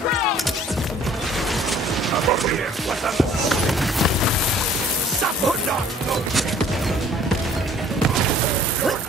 ground! Over here. What's.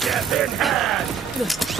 Death in hand.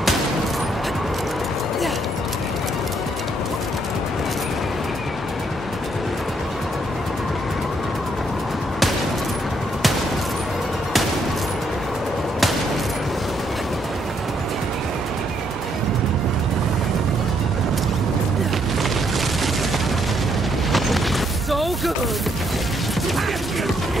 Ah!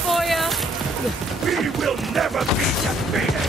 For you. we will never be defeated!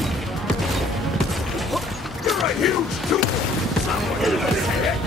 You're a huge tool! Someone this head!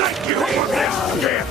Thank you for this gift!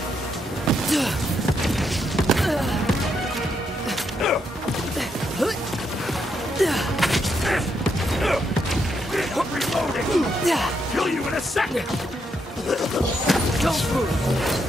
Reloading! Kill you in a second! Don't move.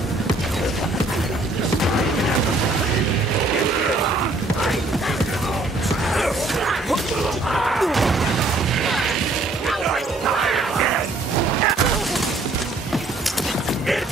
When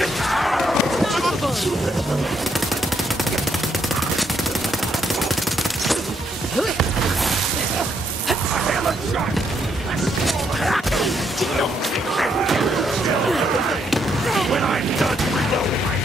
I'm done reloading, not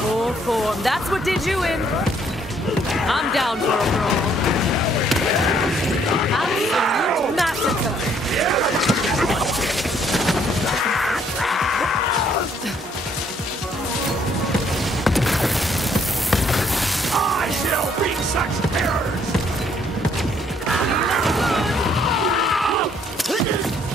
Full form. That's what did you in. I'm down for a brawl.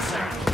Trespasser!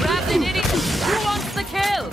Grab the idiot! Who wants the kill?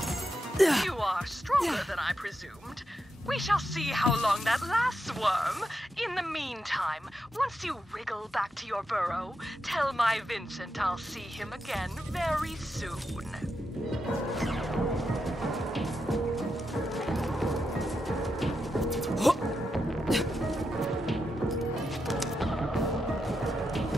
You are stronger than I presumed. We shall see how long that lasts, Worm. In the meantime, once you wriggle back to your burrow, tell my Vincent I'll see him again very soon.